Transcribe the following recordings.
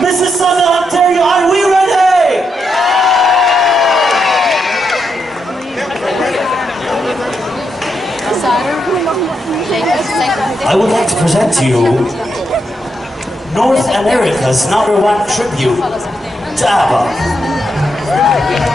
Mississauga, Ontario, are we ready? I would like to present to you North America's number one tribute to ABBA.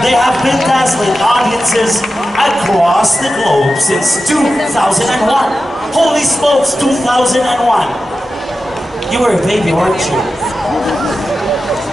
They have been dazzling audiences across the globe since 2001. Holy smokes, 2001. You were a baby, weren't you?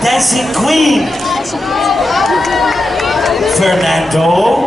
Dancing Queen. Fernando.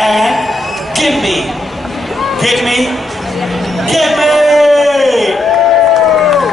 And Gimme. Gimme. Gimme!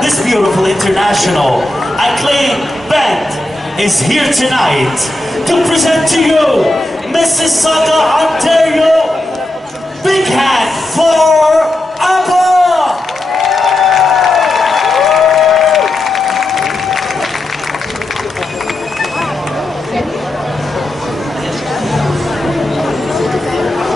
This beautiful international acclaimed band is here tonight to present to you Mississauga, Ontario, Big Hand.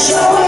show